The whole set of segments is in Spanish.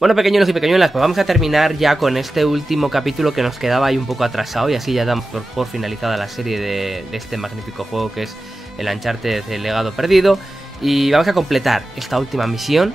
Bueno, pequeños y pequeñuelas, pues vamos a terminar ya con este último capítulo que nos quedaba ahí un poco atrasado y así ya damos por, finalizada la serie de, este magnífico juego que es el Uncharted del legado perdido. Y vamos a completar esta última misión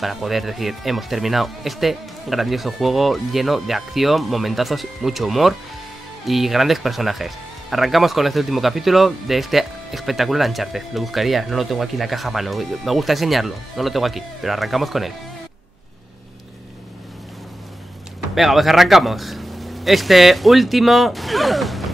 para poder decir, hemos terminado este grandioso juego lleno de acción, momentazos, mucho humor y grandes personajes. Arrancamos con este último capítulo de este espectacular Uncharted. Lo buscaría, no lo tengo aquí en la caja a mano. Me gusta enseñarlo, no lo tengo aquí, pero arrancamos con él. Venga, pues arrancamos. Este último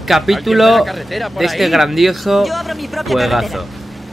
capítulo de este grandioso juegazo.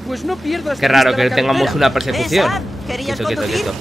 Pues no Qué raro que tengamos una persecución. Quieto, quieto, quieto.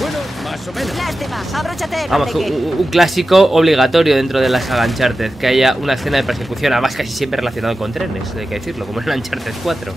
Bueno, más o menos. Vamos, un, clásico obligatorio dentro de las saga Uncharted Que haya una escena de persecución Además casi siempre relacionado con trenes Hay que decirlo, como en el Uncharted 4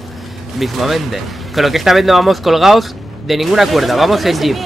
Mismamente Con lo que está viendo vamos colgados de ninguna cuerda Vamos en jeep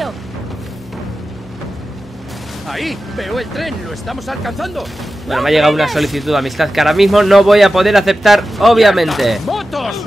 Ahí, veo el tren, lo estamos alcanzando. Bueno, me ha llegado una solicitud de amistad que ahora mismo no voy a poder aceptar, obviamente. ¡Motos!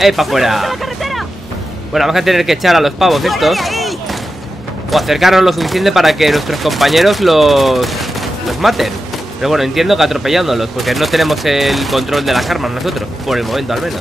¡Ey, para afuera! Bueno, vamos a tener que echar a los pavos estos. O acercarnos lo suficiente para que nuestros compañeros los, los maten. Pero bueno, entiendo que atropellándolos, porque no tenemos el control de las armas nosotros, por el momento al menos.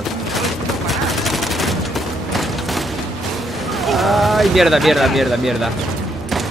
Ay, mierda, mierda, mierda, mierda.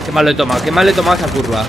Qué mal lo he tomado, qué mal le he tomado esa curva.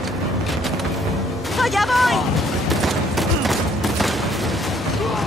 ¡Allá voy!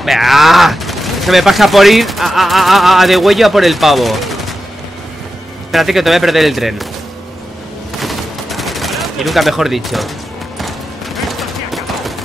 ¡Vea! Se me pasa por ir a, de huello a por el pavo. Espérate que te voy a perder el tren. Y nunca mejor dicho.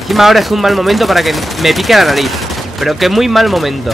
Encima ahora es un mal momento para que me pique la nariz. Pero que muy mal momento.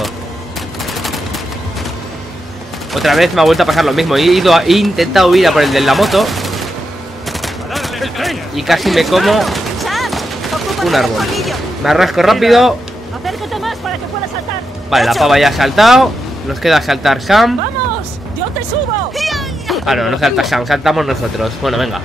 Otra vez me ha vuelto a pasar lo mismo. He ido, he intentado ir a por el de la moto. Y casi me como un árbol. Me arrasco rápido. Vale, la pava ya ha saltado. Nos queda saltar Sam. Ah, no, no salta Sam, saltamos nosotros. Bueno, venga.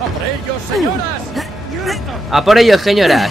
¡A por ellos, señoras! ¡A por ellos, señoras!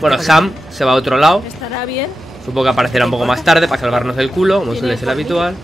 Bueno, Sam se va a otro lado. ¿Estará bien? Supongo que aparecerá un poco más tarde para salvarnos el culo, como suele ser habitual.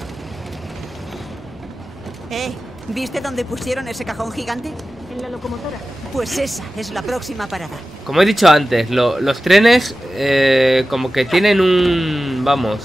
¿Viste dónde pusieron ese cajón gigante? En la locomotora. Pues esa es la próxima parada. Como he dicho antes, los trenes eh, como que tienen un... Vamos...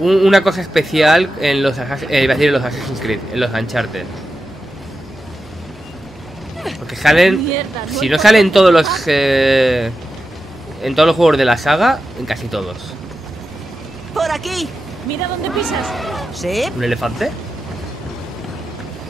una cosa especial en los, eh, iba a decir en los Assassin's Creed, en los Uncharted. Porque salen... si no salen todos los... Eh, en todos los juegos de la saga, en casi todos. Por aquí. Mira dónde pisas. ¿Sí? ¿Un elefante?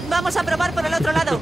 Vamos a probar por el otro lado.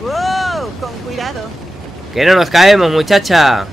¡Wow! Con cuidado. Que no nos caemos, muchacha.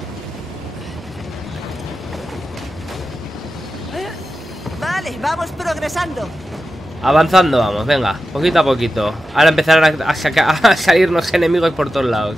Vale, vamos progresando. Avanzando vamos, venga, poquito a poquito. Ahora empezarán a, a salirnos enemigos por todos lados.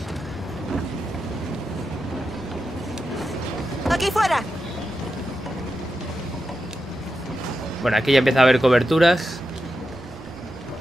Aquí fuera. Bueno, aquí ya empieza a haber coberturas.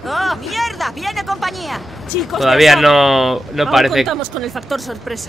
¡Oh, mierda! ¡Viene compañía! Chicos, Todavía no, no parece... contamos con el factor sorpresa.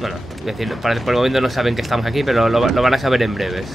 Bueno, es decir, por el momento no saben que estamos aquí, pero lo, lo van a saber en breves.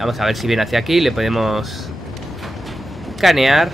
Vamos a ver si viene hacia aquí, le podemos canear.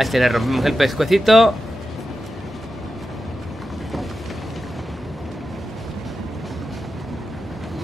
A este le rompemos el pescuecito.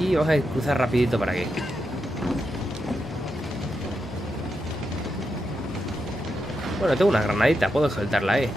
Y vamos a cruzar rapidito para aquí. Bueno, tengo una granadita, puedo soltarla, eh.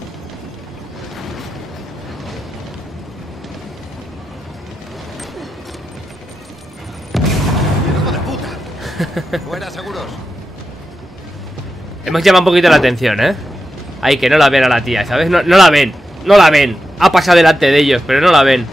¡Hijo de puta! ¡Fuera seguros! Hemos llamado un poquito la atención, ¿eh? Ay, que no la ven a la tía, ¿sabes? No, la ven, no la ven. Ha pasado delante de ellos, pero no la ven.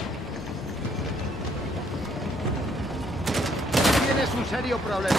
Tienes un serio problema.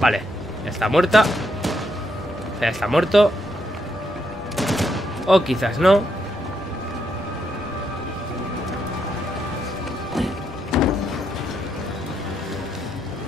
Vale, ya está muerta. Ya está muerto. O quizás no.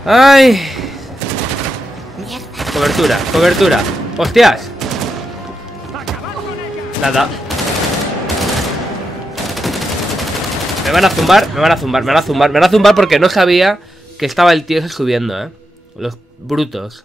Ay Cobertura, cobertura. ¡Hostias! Nada. Me van a zumbar, me van a zumbar, me van a zumbar, me van a zumbar porque no sabía que estaba el tío subiendo, ¿eh? Los brutos.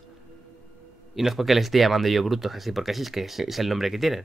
Y no es porque les esté llamando yo brutos así, porque así es que es el nombre que tienen.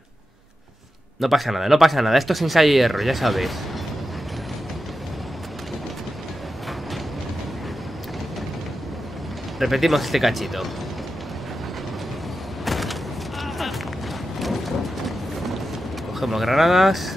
No pasa nada, no pasa nada. Esto es ensayo y error, ya sabéis. Repetimos este cachito. Cogemos granadas.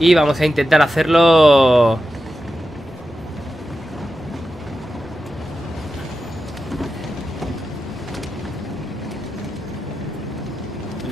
Y vamos a intentar hacerlo...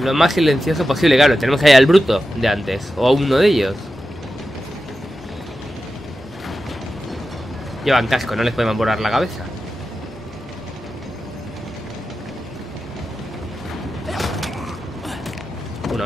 Lo más silencioso posible, claro. Tenemos ahí al bruto de antes. O a uno de ellos. Llevan casco, no les podemos borrar la cabeza.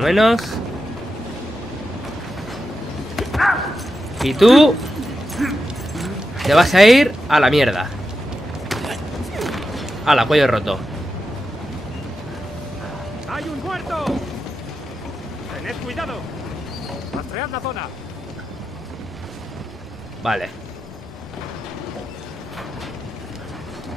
Uno menos. Y tú... Te vas a ir a la mierda. A la cuello roto. ¡Hay un muerto! ¡Tened cuidado! ¡Rastread la zona! Vale.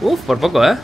Uf, por poco, ¿eh?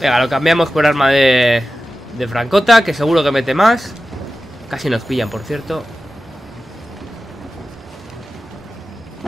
Venga, lo cambiamos por arma de, de francota, que seguro que mete más. Casi nos pillan, por cierto.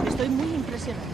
Estoy muy impresionado.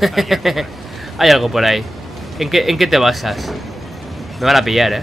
Hay algo por ahí. ¿En qué, ¿En qué te basas? Me van a pillar, ¿eh?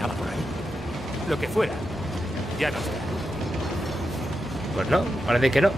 Nada por ahí. Lo que fuera. Ya no está. Pues no, parece que no.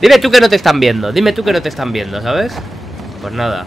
Dime tú que no te están viendo, dime tú que no te están viendo, ¿sabes? Pues nada.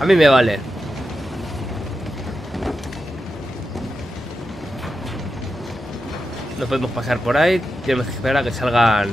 A mí me vale. No podemos pasar por ahí. Tenemos que esperar a que salgan...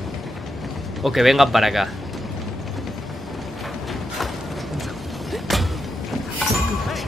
O que vengan para acá.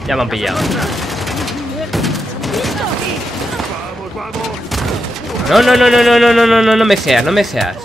Ya me han pillado. No, no, no, no, no, no, no, no, no, no me seas, no me seas.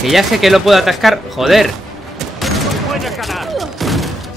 Que ya sé que lo puedo atascar. Joder.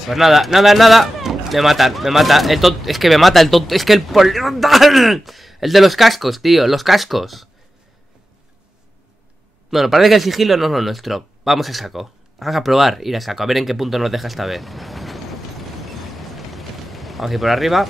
Pues nada, nada, nada. Me matan, me mata. Es que me mata el tonto. Es que el El de los cascos, tío, los cascos. Bueno, parece que el sigilo no es lo nuestro. Vamos a saco. Vamos a probar ir a saco. A ver en qué punto nos deja esta vez. Vamos a ir por arriba.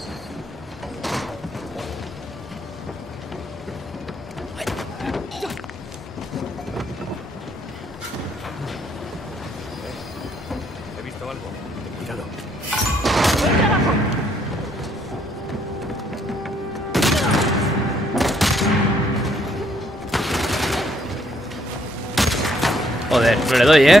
¿Eh?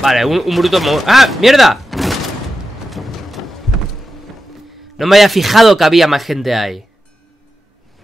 Vale, un, un bruto... ¡Ah! ¡Mierda! No me había fijado que había más gente ahí.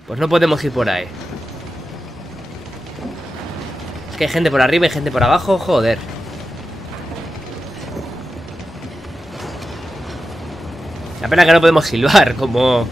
Pues no podemos ir por ahí. Es que hay gente por arriba y gente por abajo, joder. La pena que no podemos silbar, como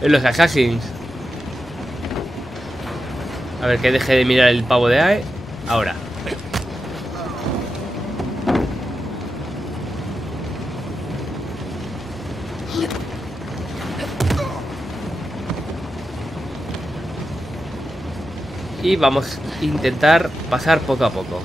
en los Assassins. A ver, que deje de mirar el pavo de ahí. Ahora. Y vamos a intentar pasar poco a poco.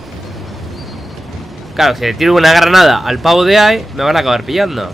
Claro, si le tiro una granada al pavo de ahí, me van a acabar pillando.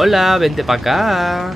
Hola, vente para acá.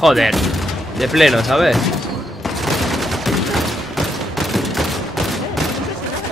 Joder, de pleno, ¿sabes?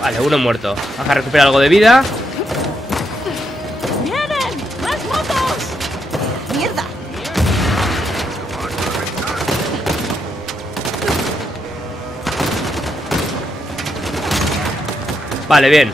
Vale, uno muerto. Vamos a recuperar algo de vida. Vale, bien.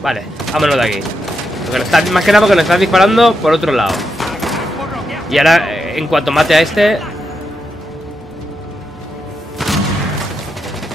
Vale, vámonos de aquí. Porque nos está, Más que nada porque nos están disparando por otro lado. Y ahora, eh, en cuanto mate a este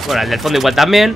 Bueno, el del fondo igual también.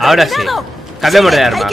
Ahora sí. Cambiemos de arma.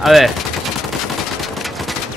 A ver.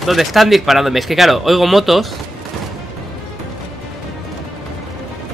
¿Dónde están disparándome? Es que claro, oigo motos.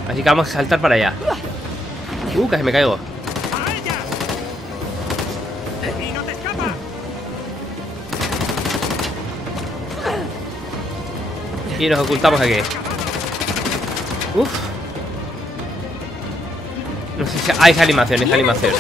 Así que vamos a saltar para allá. Uh, casi me caigo. Y nos ocultamos aquí. Uf. Sé si... Ah, esa animación, esa animación.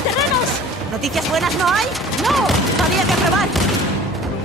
¿Noticias buenas no hay? ¡No! Había que probar.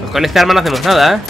Pues con este arma no hacemos nada, ¿eh?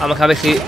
Vamos a ver si...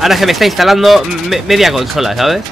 Ahora se me está instalando me- media consola, ¿sabes?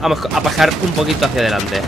Vamos a pasar un poquito hacia adelante.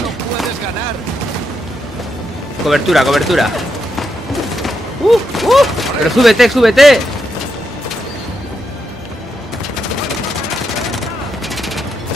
No puedes ganar. Cobertura, cobertura. ¡Uh! ¡Uh! Pero súbete, súbete.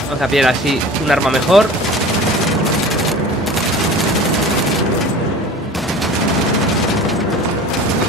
Vamos a pillar así un arma mejor.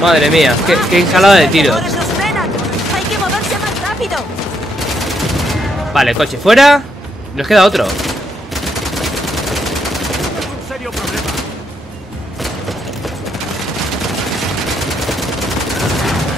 Madre mía, qué, qué ensalada de tiros. Vale, coche fuera. Nos queda otro.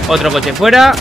Otro coche fuera.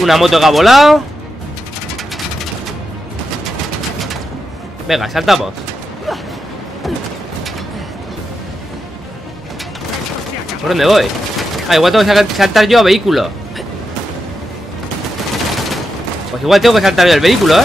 Una moto que ha volado. Venga, saltamos. ¿Por dónde voy? Ah, igual tengo que saltar yo a vehículo. Pues igual tengo que saltar yo el vehículo, ¿eh?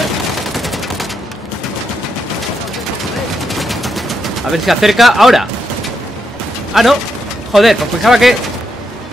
A ver si acerca. Ahora. Ah, no. Joder, pues pensaba que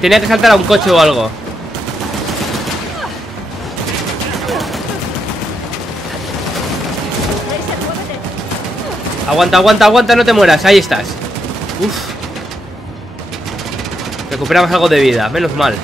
tenía que saltar a un coche o algo. Aguanta, aguanta, aguanta, no te mueras. Ahí estás. Uf. Recuperamos algo de vida, menos mal.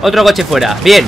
Otro coche fuera, bien.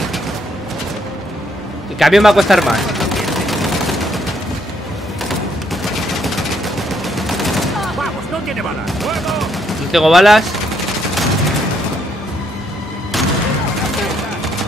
El camión va a costar más. ¡Vamos, no tiene balas! ¡Luego! No tengo balas.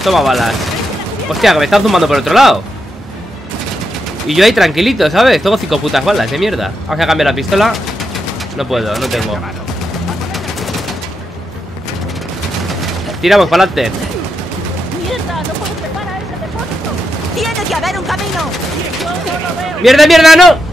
Toma balas. Hostia, que me están zumbando por otro lado. Y yo ahí tranquilito, ¿sabes? Tengo cinco putas balas de mierda. Vamos a cambiar la pistola. No puedo, no tengo. Tiramos para adelante. ¡Mierda! ¡No puedo trepar a ese depósito! ¡Tiene que haber un camino! ¡Mierda, mierda, no!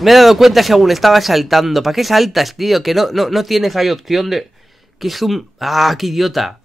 Me he dado cuenta según estaba saltando. ¿Para qué saltas, tío? Que no, no, no tienes ahí opción de. Que es un. ¡Ah, qué idiota!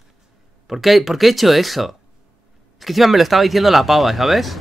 ¿Por qué, ¿Por qué he hecho eso? Es que encima me lo estaba diciendo la pava, ¿sabes?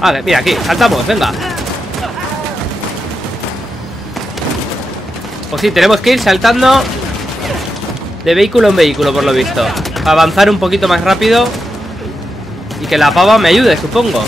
Vale, mira, aquí, saltamos, venga. Pues sí, tenemos que ir saltando de vehículo en vehículo, por lo visto. Para avanzar un poquito más rápido y que la pava me ayude, supongo.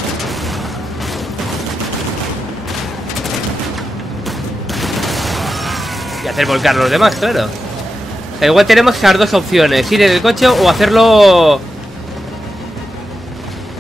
Y hacer volcar los demás, claro. O sea, igual tenemos esas dos opciones, ir en el coche o hacerlo...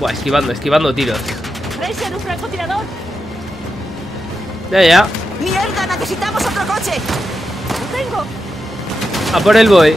Buah, esquivando, esquivando tiros. ¡Tracer, un francotirador! Ya, ya. ¡Mierda! ¡Necesitamos otro coche! ¡Lo tengo! A por el voy.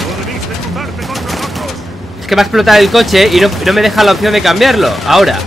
¡No debiste cruzarte con nosotros! Es que va a explotar el coche y no, no me deja la opción de cambiarlo. Ahora.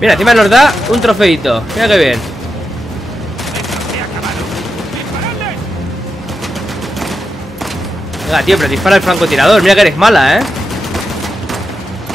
Mira, encima nos da un trofeito. Mira qué bien. Venga, tío, pero dispara el francotirador. Mira que eres mala, ¿eh?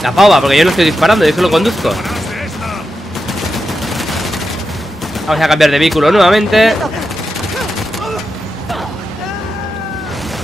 La pava, porque yo no estoy disparando, yo solo conduzco. Vamos a cambiar de vehículo nuevamente.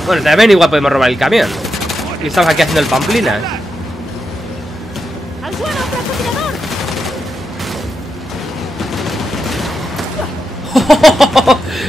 Bueno, también igual podemos robar el camión. Y estamos aquí haciendo el pamplinas. ¡Al suelo, francotirador!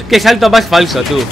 ¡Qué salto más falso, tú!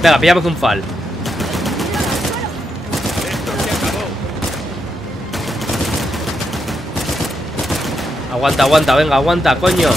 Venga, pillamos un fal. Aguanta, aguanta, venga, aguanta, coño.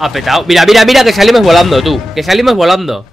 Ha petado. Mira, mira, mira que salimos volando, tú. Que salimos volando.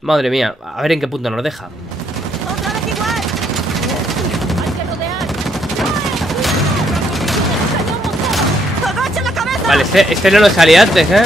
Madre mía. A ver en qué punto nos deja. Vale, este, este no lo salía antes, ¿eh?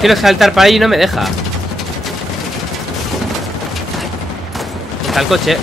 Quiero saltar para ahí y no me deja. Está el coche.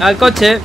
Al coche.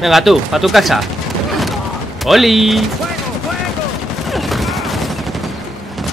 Venga tú, a tu casa. ¡Oli!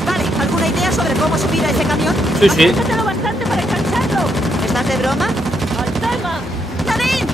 Vale, ¿alguna idea sobre cómo subir a ese camión? Sí, sí. ¡Apúntatelo bastante para engancharlo! ¿Estás de broma? ¡Al tema! ¡Nadine!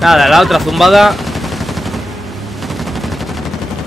Nada, la otra zumbada.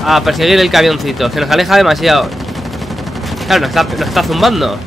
A perseguir el camioncito. Se nos aleja demasiado. Claro, nos está, nos está zumbando.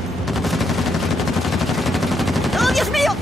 ¡Oh, Dios mío!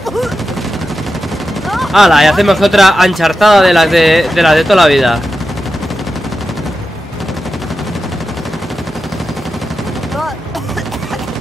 ¡Hala! Y hacemos otra anchartada de las de, de las de toda la vida.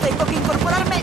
Tengo que incorporarme.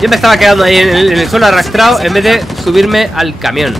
Yo me estaba quedando ahí en el, en el suelo arrastrado en vez de subirme al camión.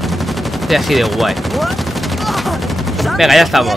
Estoy así de guay. Venga, ya estamos.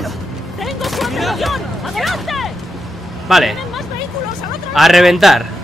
Vale, ¡Tienen más vehículos al otro a reventar.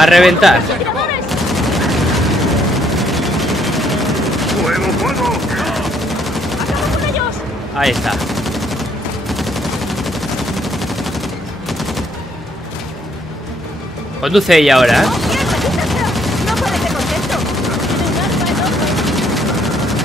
A reventar. ¡Fuego, fuego! Ahí está. Conduce ella ahora, ¿eh?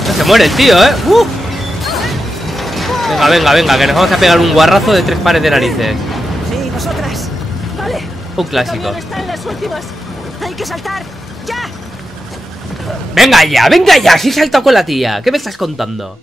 No se muere el tío, ¿eh? ¡Uh! Venga, venga, venga, que nos vamos a pegar un guarrazo de tres pares de narices. Sí, nosotras. Vale. Un clásico. Las últimas. Hay que saltar. ¡Ya! Venga ya, venga ya, si he saltado con la tía. ¿Qué me estás contando?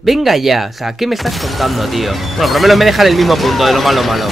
Venga ya, o sea, ¿qué me estás contando, tío? Bueno, por lo menos me deja en el mismo punto de lo malo malo.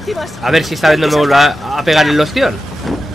Este. A ver si esta vez no me vuelve a, a pegar el ostión.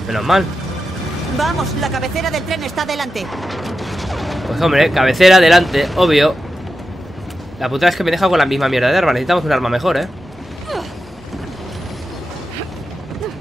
Menos mal. Vamos, la cabecera del tren está delante. Pues hombre, cabecera, delante, obvio. La putada es que me deja con la misma mierda de arma. Necesitamos un arma mejor, ¿eh?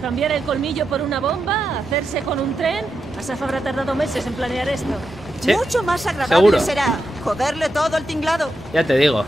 Cambiar el colmillo por una bomba, hacerse con un tren. Asaf habrá tardado meses en planear esto. Sí, Mucho más agradable seguro. será joderle todo el tinglado. ya te digo.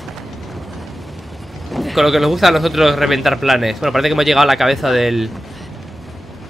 Con lo que nos gusta a nosotros reventar planes. Bueno, parece que hemos llegado a la cabeza del...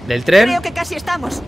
Del tren. Creo que casi estamos.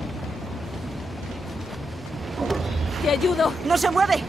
Te ayudo. No se mueve.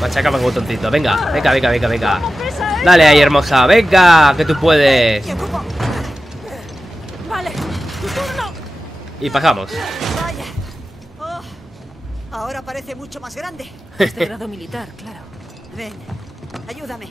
Machacamos el botoncito. Venga, venga, venga, venga, venga. Dale ahí, hermosa. Venga, que tú puedes. Vale. Tu turno. Y pasamos. Vaya. Oh, ahora parece mucho más grande. Este grado militar, claro. Ven, ayúdame.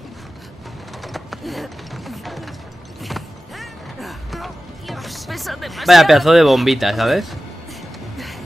Dios, pesa. Vaya pedazo de bombita, ¿sabes?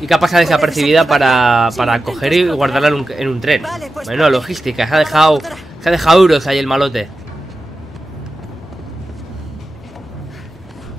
Y que ha pasado desapercibida para, para coger y guardarla en un, en un tren. Bueno, logística, se ha dejado. Se ha dejado euros ahí el malote.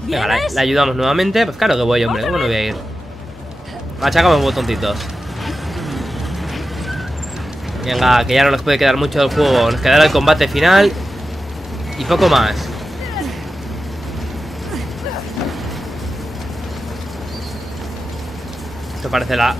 Venga, la ayudamos nuevamente. Pues claro que voy, hombre, ¿cómo no voy a ir? Machacamos botoncitos. Venga, que ya no nos puede quedar mucho del juego. Nos quedará el combate final. Y poco más. Esto parece la,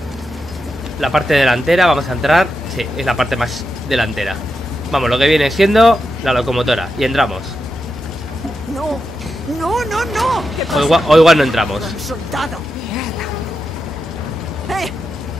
la parte delantera. Vamos a entrar. Sí, es la parte más delantera. Vamos, lo que viene siendo la locomotora. Y entramos. No, No, no, no. ¿Qué O igual, o igual no entramos. ¡Eh!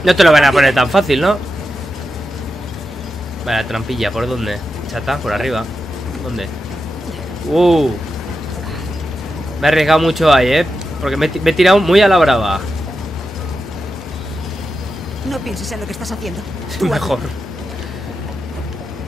No te lo van a poner tan fácil, ¿no? Vale, trampilla, ¿por dónde? Chata, por arriba. ¿Dónde? Uh. Me he arriesgado mucho ahí, ¿eh? Porque me he tirado muy a la brava. No pienses en lo que estás haciendo. Tú Mejor.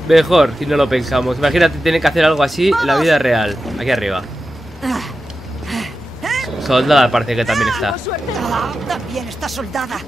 Mejor, si no lo pensamos. Imagínate, tiene que hacer algo así en la vida real. Aquí arriba. Soldada parece que también está. Ah, también está soldada.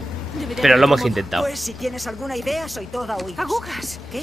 Pero lo hemos como- intentado. Pues si tienes alguna idea, soy toda oídos. ¡Agujas! ¿Qué?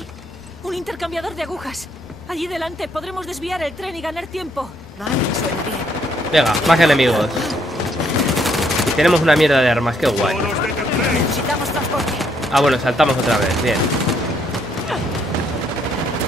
Un intercambiador de agujas. Allí delante podremos desviar el tren y ganar tiempo. Venga, más enemigos. Y tenemos una mierda de armas, qué guay. Necesitamos transporte. Ah, bueno, saltamos otra vez, bien.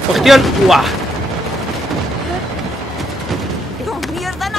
¡Cuestión! ¡Guau! ¡Oh, mierda! No.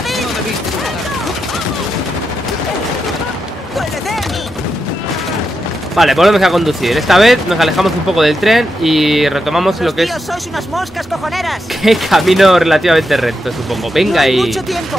Vale, volvemos a conducir. Esta vez nos alejamos un poco del tren y retomamos lo que tíos es sois unas moscas cojoneras. que camino relativamente recto, supongo. no Venga hay y... mucho tiempo.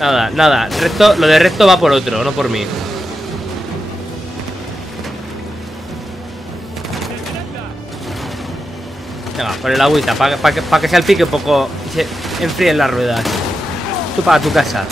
Nada, nada. Recto, lo de recto va por otro, no por mí. Venga, pon el agüita para que, pa que se alpique un poco y se enfríen las ruedas. Tú para tu casa.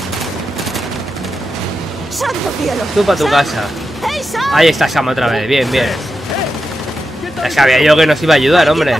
¡Santo cielo! Tú para tu Sam. casa. ¡Hey, Sam! Ahí está Sam otra vez. Bien, bien. Ya sabía yo que nos iba a ayudar, hombre.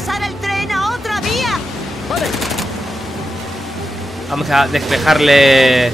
Vamos a despejarle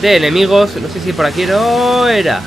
de enemigos. No sé si por aquí no era.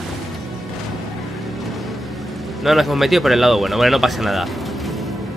No nos hemos metido por el lado bueno. Bueno, no pasa nada.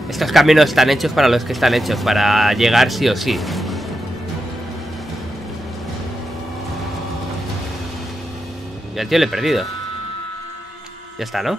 Estos caminos están hechos para los que están hechos, para llegar sí o sí. Y al tío le he perdido. Ya está, ¿no?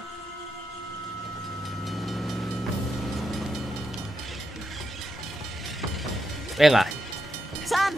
Venga, ¡Sam!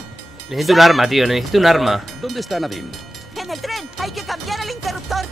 necesito un arma, tío, necesito un arma. ¿Dónde está Nadine? ¡En el tren! ¡Hay que cambiar el interruptor!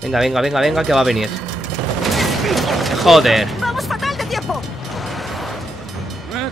Venga, venga, venga, venga, que va a venir. Joder. ¡Vamos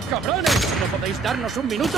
cabrones! ¿No podéis darnos un minuto?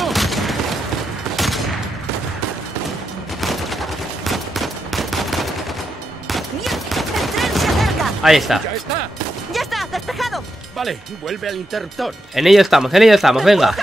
¡Mierda! ¡El tren se acerca! Ahí está. ¡Ya está! ¡Ya está! ¡Despejado! Vale, vuelve al interruptor. En ello estamos, en ello estamos, venga.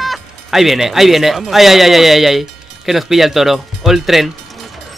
Ahí viene, ahí viene. Ay, ay, ay, ay, ay, ay. Que nos pilla el toro. O el tren.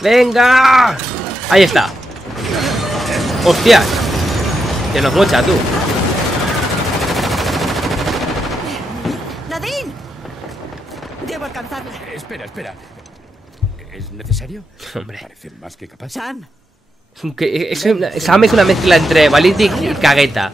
¡Venga! Ahí está. ¡Hostias! Que nos mocha tú. ¡Nadine! Debo alcanzarla. Eh, espera, espera. ¿Es necesario? Hombre. Parece más que capaz. Sam, Es un que- es una- Sam es una mezcla entre valiente y cagueta.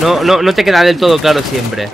No, no, no te queda del todo claro siempre.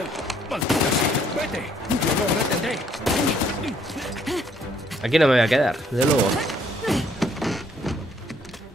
Aquí no me voy a quedar, desde luego.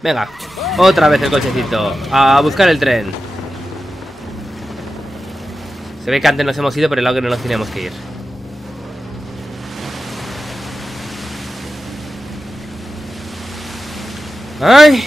Venga, otra vez el cochecito. A buscar el tren. Se ve que antes nos hemos ido por el lado que no nos teníamos que ir. ¡Ay!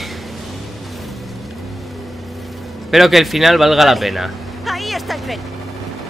Espero que el final valga la pena. ahí está el tren.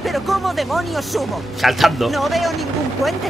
Pero ¿cómo demonios subo? Saltando. No veo ningún puente.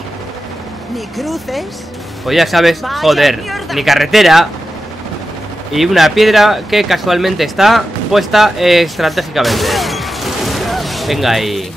Ni cruces. Pues ya sabes, Vaya joder, mierda. mi carretera y una piedra que casualmente está puesta estratégicamente. Venga ahí.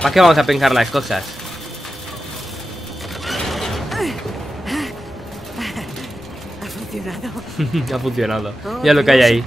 ¿Para qué vamos a pensar las cosas? ha funcionado. Ya lo que hay ahí.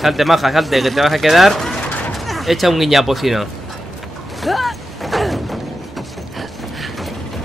Salte, maja, salte, que te vas a quedar. Echa un guiñapo si no.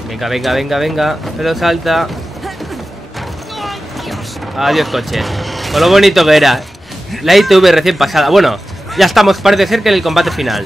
Venga, venga, venga, venga. Pero salta. Adiós, coche. Con lo bonito que era. La ITV recién pasada. Bueno, ya estamos, parece ser que en el combate final.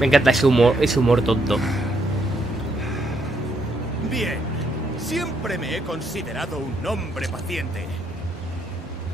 Me encanta ese humor, ese humor tonto. Bien, siempre me he considerado un hombre paciente.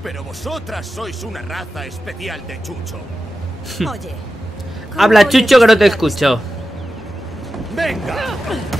Pero vosotras sois una raza especial de chucho. Oye. ¿cómo Habla Chucho que no te escucho. ¡Venga!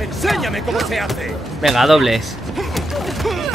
¡Enséñame cómo se hace! Venga, dobles.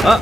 Ah.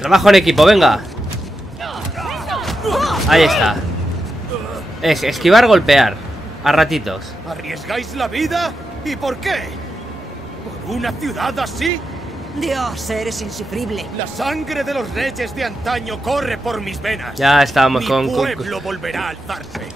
Trabajo en equipo, venga. Ahí está. Es esquivar, golpear. A ratitos. ¿Arriesgáis la vida? ¿Y por qué? ¿Por una ciudad así? Dios, eres insufrible. La sangre de los reyes de antaño corre por mis venas. Ya estábamos Mi con, pueblo volverá a alzarse.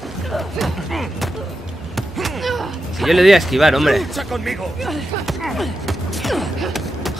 Si yo le doy a esquivar, hombre. Lucha conmigo.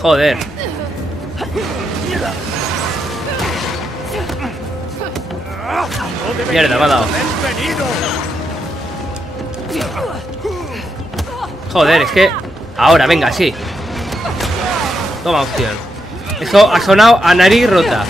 Joder. Mierda, me ha dado. Joder, es que... Ahora, venga, sí. Toma opción. Eso ha sonado a nariz rota.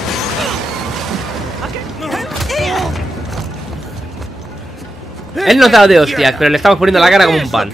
Él nos da de hostias, pero le estamos poniendo la cara como ¿Qué un pan.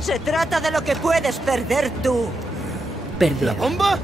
Se trata de lo que puedes perder tú. ¿La bomba?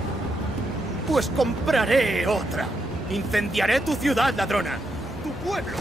Pues compraré otra. Incendiaré tu ciudad, ladrona. Tu pueblo.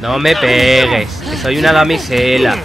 No me pegues, que soy una damisela.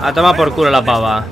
A toma por culo la pava.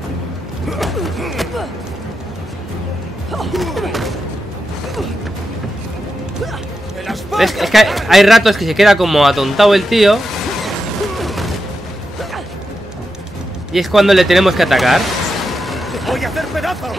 Es que hay, hay ratos que se queda como atontado el tío. Y es cuando le tenemos que atacar. Voy a hacer pedazos.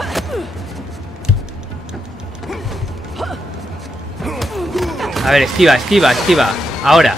A ver, esquiva, esquiva, esquiva. Ahora.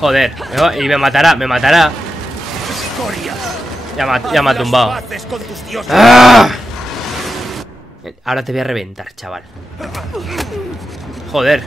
Joder. Y me matará, me matará. Ya me, ha- ya me ha tumbado. ¡Ah! Ahora te voy a reventar, chaval. Joder.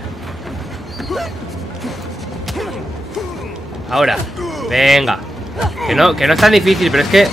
Ahora. Venga. Que no, que no es tan difícil, pero es que...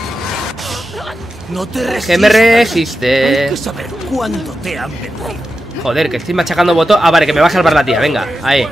No te Que me Hay resiste. que saber cuándo te han vencido. Joder, que estoy machacando botón. Ah, vale, que me va a salvar la tía. Venga, ahí.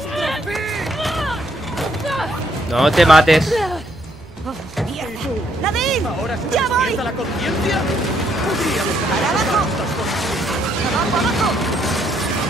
No te mates. ¡Ya voy! despierta la conciencia. Podríamos ¡Para abajo! ¡Abajo, abajo!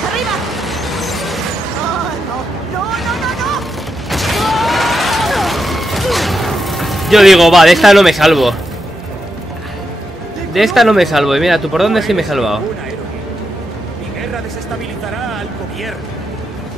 ¡Arriba! ¡Oh, no! ¡No, no, no, no! Yo digo, va, de esta no me salvo. De esta no me salvo. Y mira, tú por dónde sí me he salvado. una heroína. Mi guerra desestabilizará al gobierno.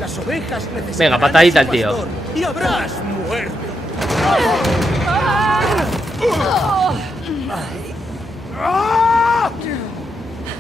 Las ovejas necesitarán Venga, patadita al tío. pastor Y habrás muerto.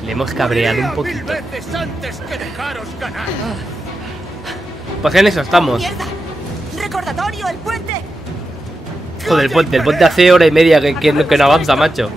Le hemos cabreado un poquito. Pues en eso estamos. ¡Recordatorio, el puente! Joder, el puente, el puente hace hora y media que, que, no- que no avanza, macho.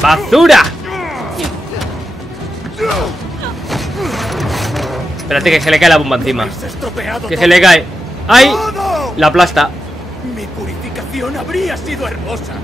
¡Basura! ¡Basura! Espérate que se le cae la bomba encima. Que se le cae. ¡Ay! La aplasta. Mi purificación habría sido hermosa.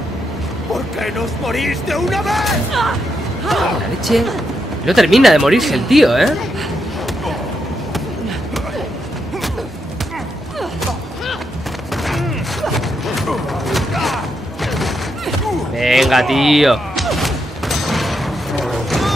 ¿Por qué no os morís de una vez? La leche. No termina de morirse el tío, ¿eh? Venga, tío.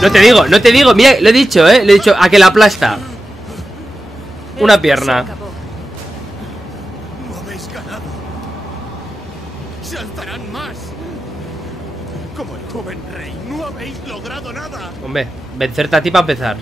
No te digo, no te digo. Mira, lo he dicho, ¿eh? Le he dicho a que la aplasta. Una pierna. No habéis ganado. Se alzarán más. Como el joven rey, no habéis logrado nada. Hombre, vencerte a ti para empezar.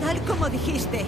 Tal como dijiste,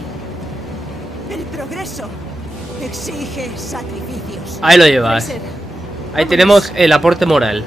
el progreso exige sacrificios. Ahí lo llevas. Ahí tenemos el aporte moral.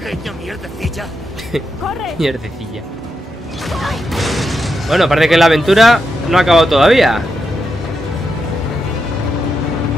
Pequeña mierdecilla. ¡Corre! Mierdecilla. Bueno, parece que la aventura no ha acabado todavía.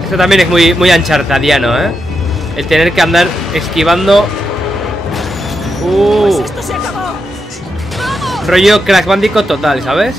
Esto también es muy, muy anchartadiano, ¿eh? El tener que andar esquivando. Pues Uh, esto se acabó. rollo Crash Bandicoot total, ¿sabes?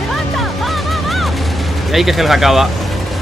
¡Levanta! ¡Va, va, va! Y ahí que se nos acaba.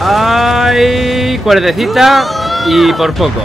¡Ay! Cuerdecita y por poco.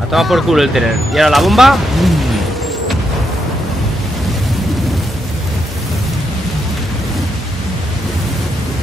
A tomar por culo el tener. Y ahora la bomba.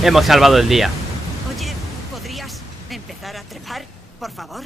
Hemos salvado el día. Oye, ¿podrías empezar a trepar, por favor.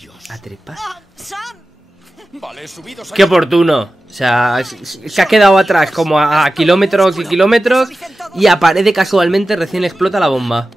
Dios. A trepar. ¡Ah, ¡Sam! Vale, subidos Qué oportuno. O sea, se ha quedado atrás como a, a kilómetros y kilómetros y aparece casualmente recién explota la bomba.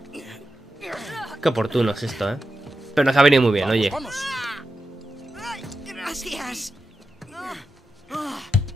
Qué oportuno es esto, ¿eh? Pero nos ha venido muy bien, oye. Vamos. Ay, gracias.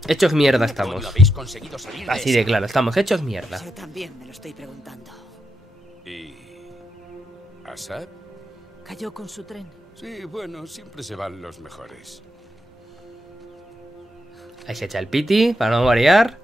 Hechos mierda ¿Cómo estamos. habéis conseguido salir de Así de claro, estamos hechos mierda. Yo también me lo estoy preguntando. ¿Y. Asad? Cayó con su tren. Sí, bueno, siempre se van los mejores. Ahí se echa el piti, para no variar.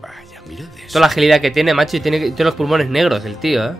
Vaya, mirad eso. Toda la agilidad que tiene, macho, y tiene, tiene los pulmones negros el tío, ¿eh?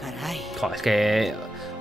Caray. Joder, es que...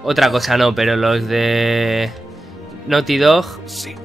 Otra cosa no, pero los de... Naughty Dog Sí.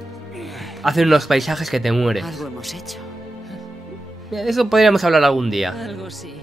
hacen unos paisajes que te mueres. Algo hemos hecho. Mira, de eso podríamos hablar algún día. Algo sí.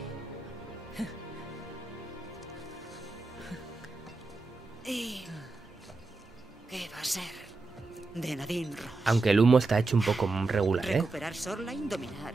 De Nadine Ross? Aunque el humo está hecho un poco regular, ¿eh? Recuperar Sorline, dominar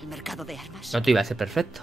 el mercado de armas. No te iba a ser perfecto.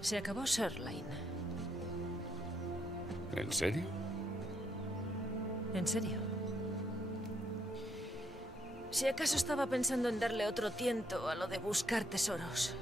Se acabó Sherline. ¿En serio? ¿En serio? Si acaso estaba pensando en darle otro tiento a lo de buscar tesoros.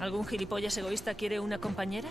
¿Algún gilipollas egoísta quiere una compañera?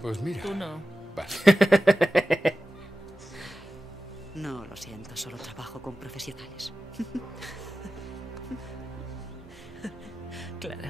Pues mira. Tú no. Vale. No, lo siento, solo trabajo con profesionales. Claro.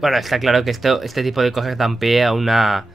Bueno, está claro que esto, este tipo de cosas dan pie a una...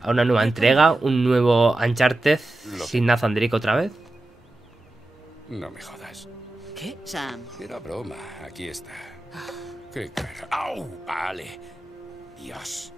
A una nueva entrega, un nuevo Uncharted Lo- sin Nathan Drake otra vez. No me jodas. ¿Qué? Sam, Era broma. Aquí está. Qué cara. ¡Au! Vale. Dios.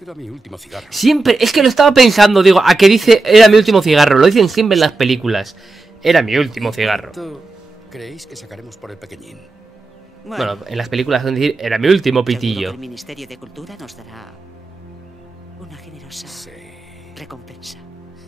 Era mi último cigarro. Siempre, es que lo estaba pensando, digo, a que dice era mi último cigarro, lo dicen siempre en las películas. Era mi último cigarro. ¿Cuánto ¿Creéis que sacaremos por el pequeñín? Bueno, en las películas decir era mi último pitillo. El Ministerio de Cultura nos dará una generosa Sí. recompensa.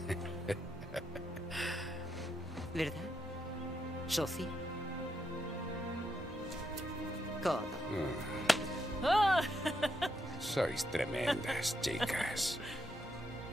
¿Verdad? Sophie. Codo. Sois tremendas, chicas.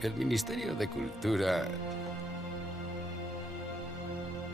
El Ministerio de Cultura...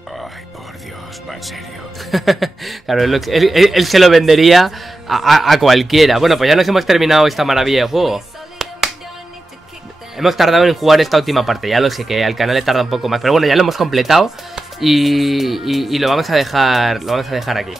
Ay, por Dios, va en serio. Claro, él, él- se lo vendería a, a- a cualquiera. Bueno, pues ya nos hemos terminado esta maravilla de juego. Hemos tardado en jugar esta última parte, ya lo sé que al canal le tarda un poco más, pero bueno, ya lo hemos completado y, y- y lo vamos a dejar, lo vamos a dejar aquí.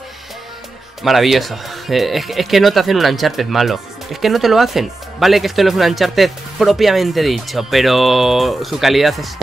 Maravilloso. Eh, es, que- es que no te hacen un Uncharted malo. Es que no te lo hacen. Vale que esto no es un Uncharted propiamente dicho, pero su calidad es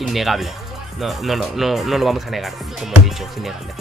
innegable. No, no, no, no, lo vamos a negar, como he dicho, es innegable.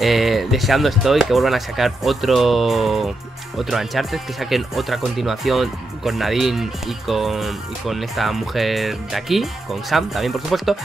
Eh, deseando estoy que vuelvan a sacar otro otro Uncharted, que saquen otra continuación con Nadine y con, y con esta mujer de aquí, con Sam también por supuesto.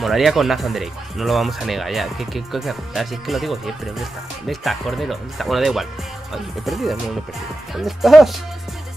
Molaría con Nathan Drake, no lo vamos a negar ya. ¿Qué, qué, qué? Si es que lo digo siempre, ¿dónde está? ¿Dónde está, Cordero? ¿Dónde está? Bueno, da igual. Ay, ¿Me he perdido? No, no he perdido. ¿Dónde estás?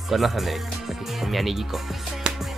Con Nathan Drake, aquí, con mi anillico.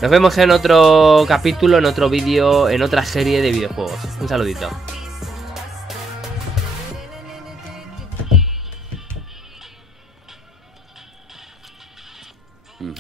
Nos vemos en otro capítulo, en otro vídeo, en otra serie de videojuegos. Un saludito.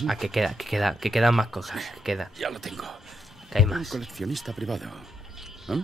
Ah, que queda, que queda, que quedan más cosas. Que queda, Ya lo tengo. que hay Un más. coleccionista privado. ¿Eh?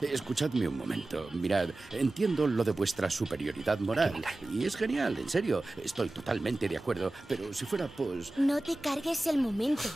Escuchadme un momento. Mirad, entiendo lo de vuestra superioridad moral. Y es genial, en serio. Estoy totalmente de acuerdo. Pero si fuera, pues... No te cargues el momento.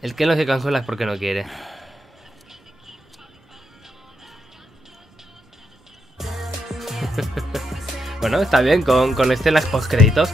El que no se consuela es porque no quiere. bueno, está bien, con, con escenas post créditos.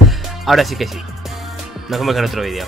Ahora sí que sí. Nos vemos en otro vídeo.